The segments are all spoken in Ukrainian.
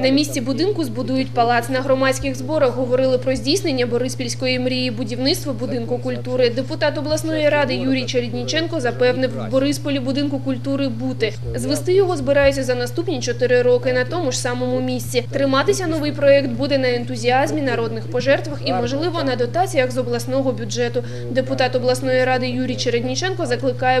На місці будинку збудують палац. На громадських зборах говорили про здійснення Бориспільської мрії, будівництво будинку культури. Депутат обласної ради Юрій Чередніченко запевнив, в Борисполі будинку культури бути. Звести його збираються за наступні чотири роки на тому ж самому місці. Триматися новий проєкт буде на ентузіазмі, народних пожертвах і, можливо, на дотаціях з обласного бюджету. Депутат обласної ради Юрій Чередніченко закликає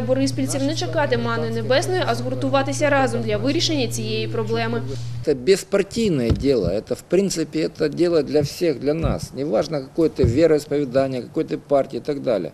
бориспільців не чекати мани небесної, а згуртуватися разом для вирішення цієї проблеми Это беспартийное дело, это в принципе это дело для всех, для нас. Неважно какое ты вероисповедание, какой ты партии и так далее.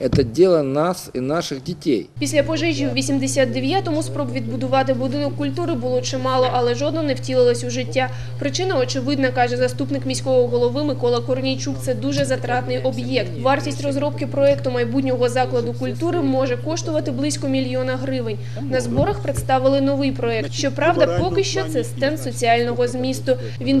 Это дело нас и наших детей. Після пожежі у 89-му спроб відбудувати будинок культури було чимало, але жодно не втілилось у життя. Причина очевидна, каже заступник міського голови Микола Корнійчук. Це дуже затратний об'єкт. Вартість розробки проєкту майбутнього закладу культури може коштувати близько мільйона гривень. На зборах представили новий проєкт. Щоправда, поки що це стенд соціального змісту. Він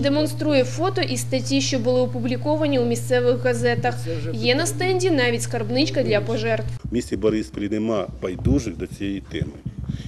демонструє фото і статті, що були опубліковані у місцевих газетах. Є на стенді навіть скарбничка для пожертв. В місті Борисполі нема байдужих до цієї теми.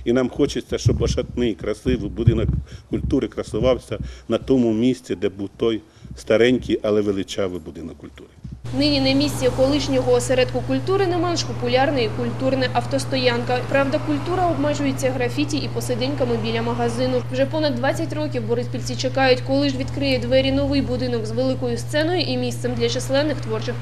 І нам хочеться, щоб ошатний, красивий будинок культури красувався на тому місці, де був той старенький, але величавий будинок культури. Нині на місці колишнього осередку культури не менш популярна і культурна автостоянка. Правда, культура обмежується графіті і посиденьками біля магазину. Вже понад 20 років бориспільці чекають, коли ж відкриє двері новий будинок з великою сценою і місцем для численних творчих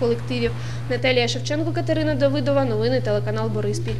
колективів. Наталія Шевченко, Катерина Давидова. Новини телеканал Бориспіль.